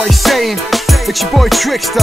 What he's saying? It's your boy Trickster.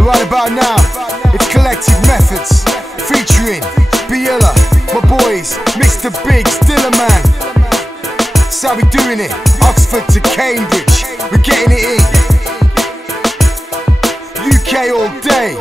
Right about now, it's Collective Methods featuring Biella, my boys, Mistah Biggz, still a man. That's how we doing it. Oxford to Cambridge, we're getting it in. UK all day.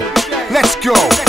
Let's go.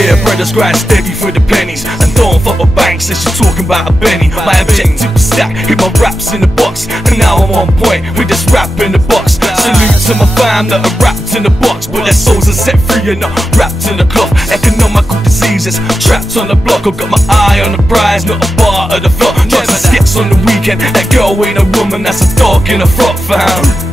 Here, brothers grind steady for the pennies. And don't fuck banks unless you're talking about a penny. My objective is stack, hit my raps in the box. And now I'm on point with this rap in the box. Salute to my fam that are wrapped in the box. But their souls are set free and not wrapped in the cloth. Economical diseases, trapped on the block. I've got my eye on the prize, not a part of the flock. Drugs and skips on the weekend, that girl ain't a woman That's a dog in a frock fam.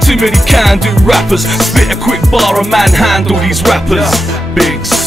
Too many can do rappers. Spit a quick bar and manhandle these rappers. Biggz.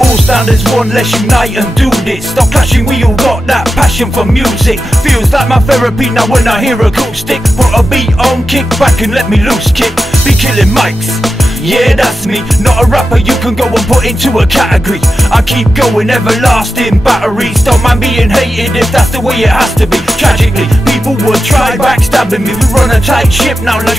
All standards one, let's unite and do this. Stop clashing, we all got that passion for music. Feels like my therapy now when I hear acoustic. Put a beat on, kick back and let me loose kick. Be killing mics yeah, that's me, not a rapper you can go and put into a category. I keep going, everlasting. Batteries Don't mind being hated if that's the way it has to be. Tragically, people would try backstabbing me. We run a tight ship now, like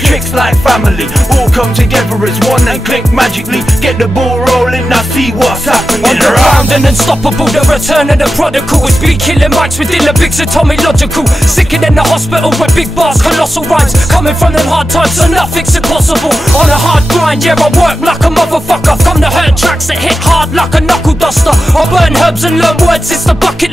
tricks like family. All come together as one and click magically. Get the ball rolling, now see what's happening. Underground and unstoppable, the return of the prodigal. Beat killing mics within the Biggz and Tommy Logical. Sicker than the hospital with big bars, colossal rhymes. Coming from them hard times, so nothing's impossible. On a hard grind, yeah I work like a motherfucker From the hurt tracks that hit hard like a knuckle duster. I burn herbs and learn words, it's the bucket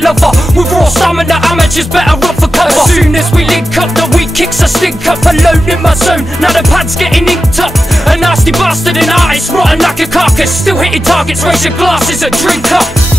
lover. With raw stamina, amateurs better run for cover. As soon as we link up, the weak kicks a stink up Alone in my zone, now the pad's getting inked up. A nasty bastard and artist, rotten like a carcass. Still hitting targets, raise your glasses and drink up